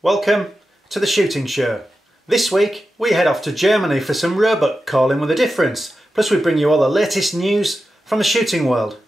Welcome to the shooting show. This week we head off to Germany for some roebuck calling with a difference. Plus we bring you all the latest news from the shooting world.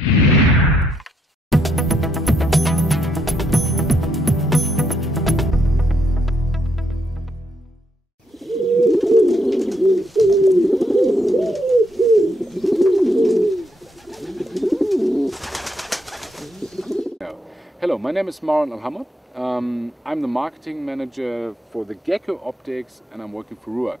My name is Maruan Al Hammoud. Um, I'm the marketing manager for the Geco Optics and I'm working for RUAG.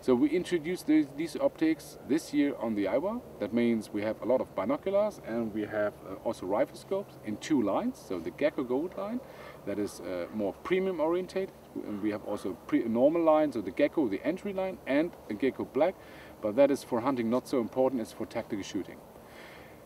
So we introduced these, these, optics this year on the IWA. That means we have a lot of binoculars and we have uh, also rifle scopes in two lines. So the Geco Gold line that is uh, more premium oriented and we have also pre normal line, so the Geco, the entry line and a Geco Black. But that is for hunting not so important, it's for tactical shooting.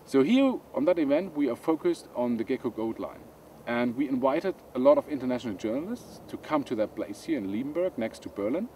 So here on that event we are focused on the Geco Gold line and we invited a lot of international journalists to come to that place here in Liebenberg next to Berlin.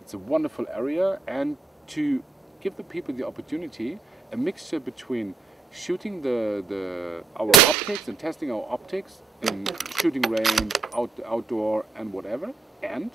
It's a wonderful area and to give the people the opportunity a mixture between shooting the, the our optics and testing our optics in shooting range, out, outdoor and whatever and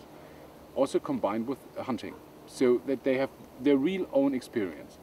also combined with hunting so that they have their real own experience.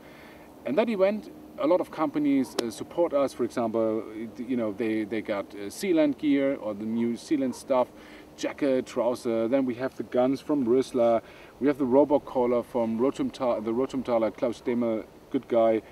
And that event a lot of companies uh, support us. For example, you know, they, they got uh, Seeland gear or the new Seeland stuff, jacket, trouser. Then we have the guns from Rössler. We have the robot collar from Rottumtal, the Rottumtaler Klaus Demel, good guy.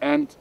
And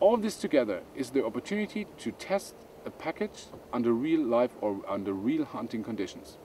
all this together is the opportunity to test a package under real life or under real hunting conditions.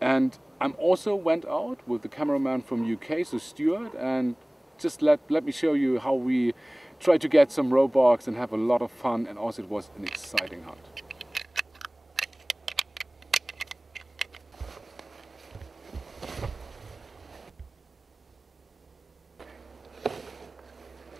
And I'm also went out with the cameraman from UK, so Stuart, and just let, let me show you how we try to get some roebucks and have a lot of fun and also it was an exciting hunt.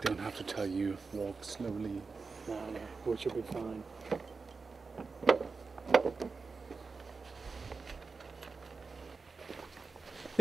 Don't have to tell you, walk slowly. No, no, we should be fine.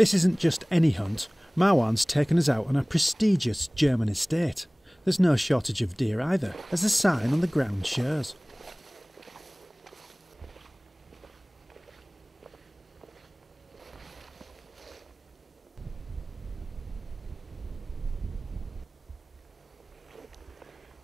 This isn't just any hunt. Maruan's taken us out on a prestigious German estate. There's no shortage of deer either, as the sign on the ground shows.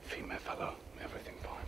Female fallow, everything fine.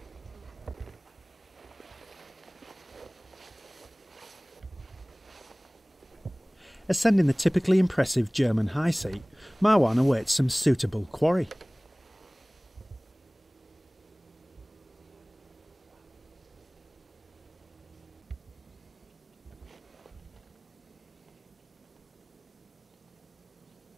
Ascending the typically impressive German high seat, Maruan awaits some suitable quarry.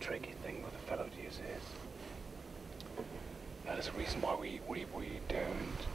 Tricky thing with fallow deers is that is the reason why we don't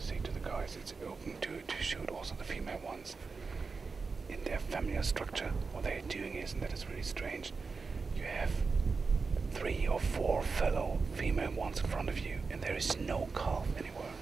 say to the guys it's open to, to shoot also the female ones in their familiar structure. What they're doing is, and that is really strange, you have three or four fallow female ones in front of you and there is no calf anywhere.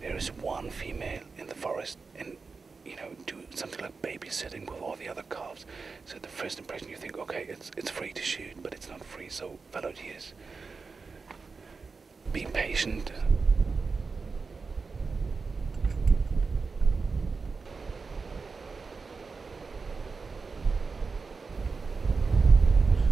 There is one female in the forest and you know, do something like babysitting with all the other calves. So the first impression you think, okay, it's it's free to shoot, but it's not free. So fallow deers, be patient.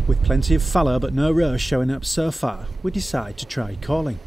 With plenty of fallow but no roe showing up so far, we decide to try calling.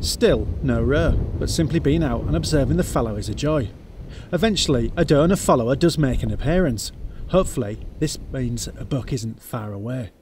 Still, no roe, but simply being out and observing the fallow is a joy. Eventually, a doe a follower does make an appearance. Hopefully, this means a buck isn't far away.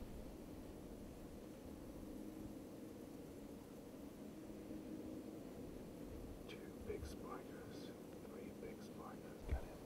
Two big spikers, three big spikers. Got it.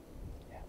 Yeah.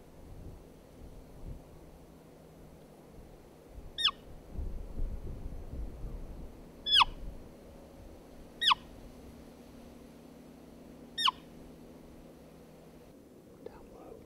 Down low.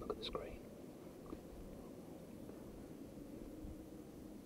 Look at the screen.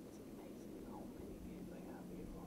It's amazing how many game they have here for.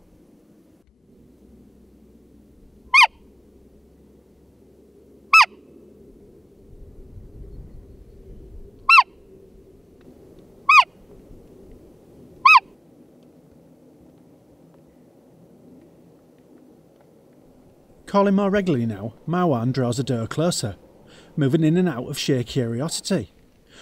Calling more regularly now, Maruan draws a doe closer, moving in and out of sheer curiosity.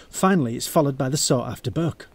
Finally, it's followed by the sought after buck.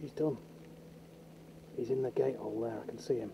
He's done. He's in the gate hole there. I can see him.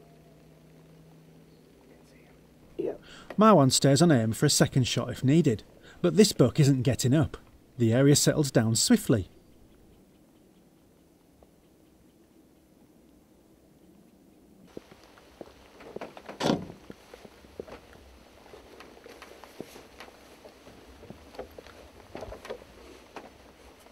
Maruan stays on aim for a second shot if needed, but this buck isn't getting up. The area settles down swiftly.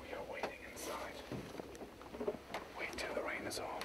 We are waiting inside. Wait till the rain is off.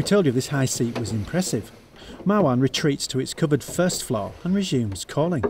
We told you this high seat was impressive. Maruan retreats to its covered first floor and resumes calling.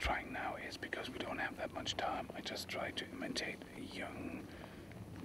Trying now is because we don't have that much time. I just try to imitate young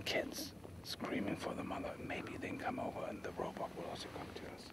kids screaming for the mother. Maybe they can come over and the roebuck will also come to us.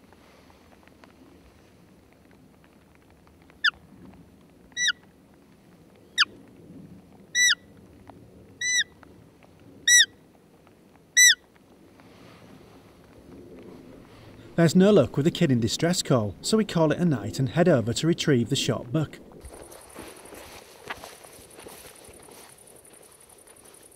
There's no luck with the kid in distress call, so we call it a night and head over to retrieve the shot buck.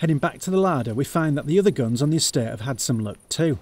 Heading back to the larder, we find that the other guns on the estate have had some luck too.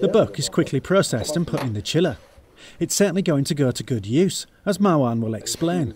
The buck is quickly processed and put in the chiller. It's certainly going to go to good use, as Marwan will explain.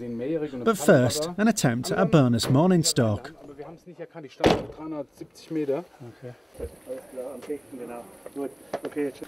But first, an attempt at a bonus morning stalk. Aber wir haben es nicht erkannt. Ich stand auf 370 Meter. Okay. Alles klar, am dichten, genau. Gut. Okay, jetzt.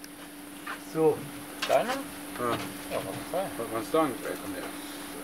So. Deiner? Ah. Ja, auf jeden Fall. Was sagen? Ey, komm her.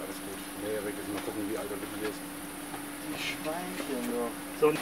Alles gut. Mehrjähriges. Mal gucken, wie alt er wirklich ist. So.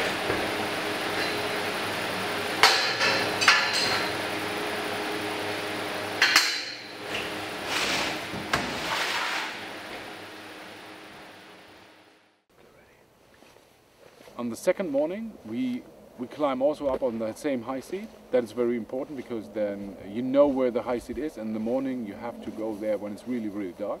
On the second morning, we we climb also up on the same high seat. That is very important because then you know where the high seat is. And in the morning you have to go there when it's really, really dark.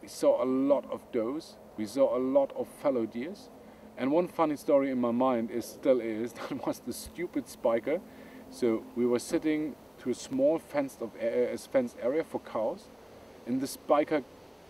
We saw a lot of does. We saw a lot of fallow deers. And one funny story in my mind is still is that was the stupid spiker. So we were sitting to a small fenced of uh, fenced area for cows, and the spiker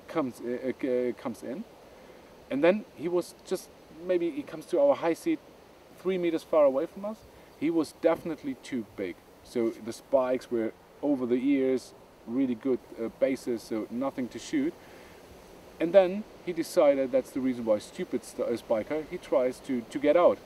comes uh, uh, comes in, and then he was just maybe he comes to our high seat three meters far away from us. He was definitely too big. So the spikes were over the ears, really good uh, bases, so nothing to shoot. And then he decided that's the reason why stupid uh, spiker, he tries to, to get out.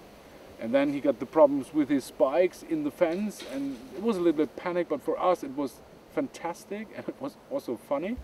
And then he got the problems with his spikes in the fence and it was a little bit panic, but for us it was fantastic and it was also funny.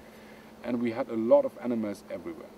And we had a lot of animals everywhere.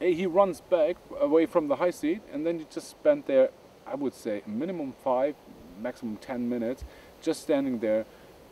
He runs back away from the high seat and then he just spent there I would say minimum five, maximum 10 minutes, just standing there,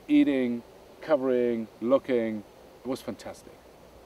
eating, covering, looking. It was fantastic.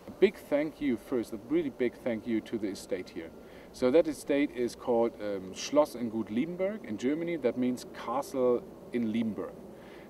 A big thank you first, a really big thank you to the estate here. So that estate is called um, Schloss und Gut Liebenberg in Germany. That means castle in Liebenberg.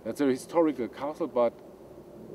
That's a historical castle, but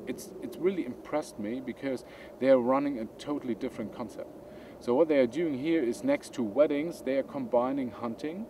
it's, it's really impressed me because they are running a totally different concept. So what they are doing here is next to weddings, they are combining hunting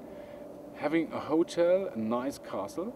having a hotel, a nice castle,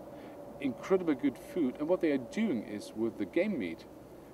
incredible good food, and what they are doing is with the game meat,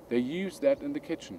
they use that in the kitchen.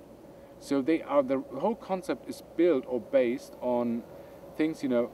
So they are the whole concept is built or based on things you know.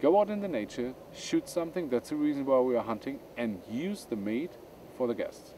Go out in the nature, shoot something. That's the reason why we are hunting, and use the meat for the guests.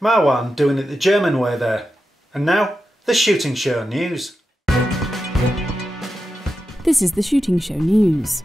Maruan doing it the German way there. And now, the Shooting Show News. This is the Shooting Show News.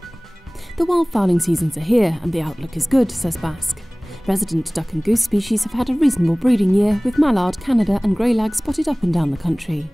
The wildfowling seasons are here and the outlook is good, says BASC. Resident duck and goose species have had a reasonable breeding year, with mallard, Canada, and greylag spotted up and down the country.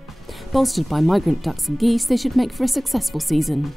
Bolstered by migrant ducks and geese, they should make for a successful season.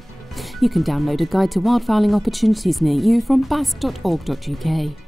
You can download a guide to wildfowling opportunities near you from basc.org.uk.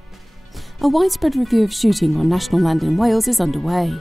A widespread review of shooting on national land in Wales is underway.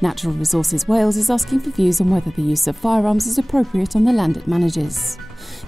Natural Resources Wales is asking for views on whether the use of firearms is appropriate on the land it manages.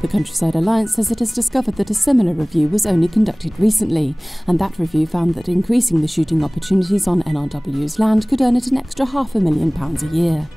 The Countryside Alliance says it has discovered that a similar review was only conducted recently, and that review found that increasing the shooting opportunities on NRW's land could earn it an extra half a million pounds a year.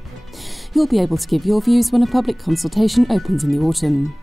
You'll be able to give your views when a public consultation opens in the autumn.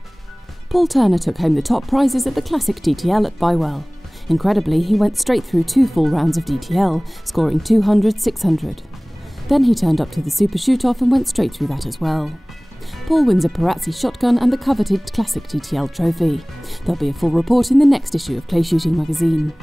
Paul Turner took home the top prizes at the Classic DTL at Bywell. Incredibly, he went straight through two full rounds of DTL, scoring 200 600. Then he turned up to the Super Shoot Off and went straight through that as well. Paul wins a Perazzi shotgun and the coveted Classic DTL trophy. There'll be a full report in the next issue of Clay Shooting magazine.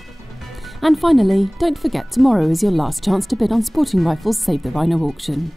And finally, don't forget tomorrow is your last chance to bid on Sporting Rifles Save the Rhino auction.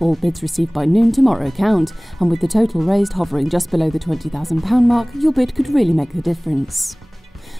All bids received by noon tomorrow count, and with the total raised hovering just below the £20,000 mark, your bid could really make the difference.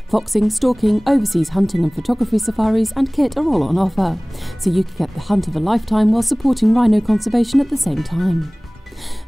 Foxing, stalking, overseas hunting and photography safaris and kit are all on offer, so you can get the hunt of a lifetime while supporting rhino conservation at the same time.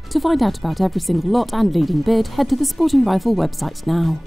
To find out about every single lot and leading bid, head to the Sporting Rifle website now.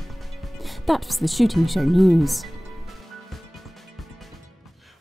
That was the Shooting Show News.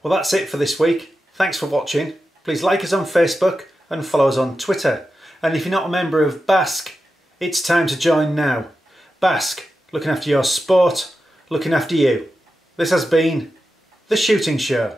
Well, that's it for this week. Thanks for watching. Please like us on Facebook and follow us on Twitter. And if you're not a member of BASC, it's time to join now. BASC, looking after your sport, looking after you. This has been The Shooting Show.